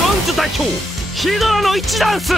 ロンズ代表ヒドラの一ダンス。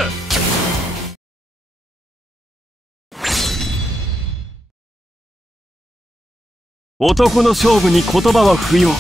男の勝負に言葉は不要。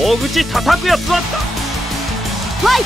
大口叩くやつはだファイ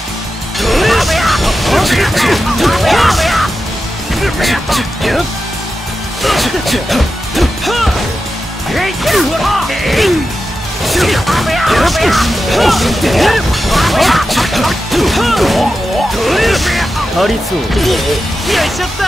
ありそう。よいしょった。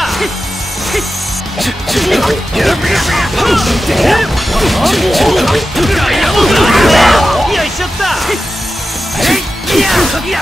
よいしょった。やれや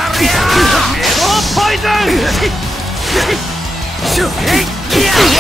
おポイズンやれ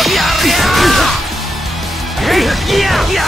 やや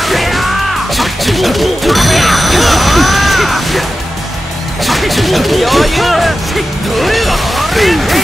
春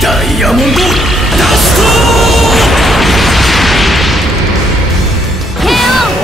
ダイヤモンドダスト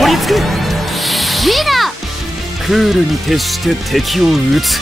追いつくウィナクールに徹して敵を撃つ。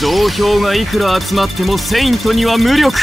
増票がいくら集まってもセイントには無力